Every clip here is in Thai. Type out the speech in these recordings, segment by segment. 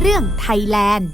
เรื่องไทยแลนด์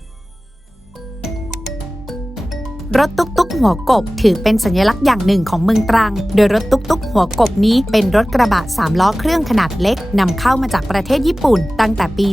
รถตุ๊กตุ๊กหัวกบ ถือเป็นสัญลักษณ์อย่างหนึ่งของเมืองตรัง โดยรถตุ๊กตุ๊กหัวกบนี้เป็นรถกระบะ 3 ล้อเครื่องขนาดเล็กนำเข้ามาจากประเทศญี่ปุ่น ตั้งแต่ปี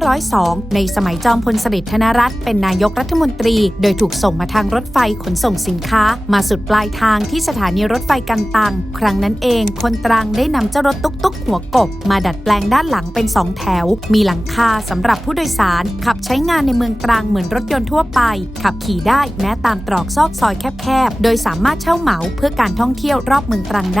2502 ในสมัยจอมพลสฤษดิ์ธนรัตน์เป็นนายกรัฐมนตรี โดยถูกส่งมาทางรถไฟขนส่งสินค้า มาสุดปลายทางที่สถานีรถไฟกันตัง ครั้งนั้นเอง คนตรังได้นำเจ้ารถตุ๊กตุ๊กหัวกบ มาดัดแปลงด้านหลังเป็นสองแถว มีหลังคาสำหรับผู้โดยสาร ขับใช้งานในเมืองตรังเหมือนรถยนต์ทั่วไป ขับขี่ได้แม้ตามตรอกซอกซอยแคบๆ โดยสามารถเช่าเหมาเพื่อการท่องเที่ยวรอบเมืองตรังไ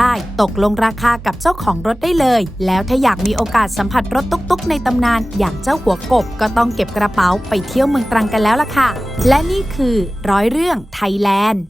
ด้ ตกลงราคากับเจ้าของรถได้เลย แล้วถ้าอยากมีโอกาสสัมผัสรถตุ๊กๆ ในตำนาน อย่างเจ้าหัวกบก็ต้องเก็บกระเป๋าไปเที่ยวเมืองตรังกันแล้วล่ะค่ะ และนี่คือร้อยเรื่องไทยแลนด์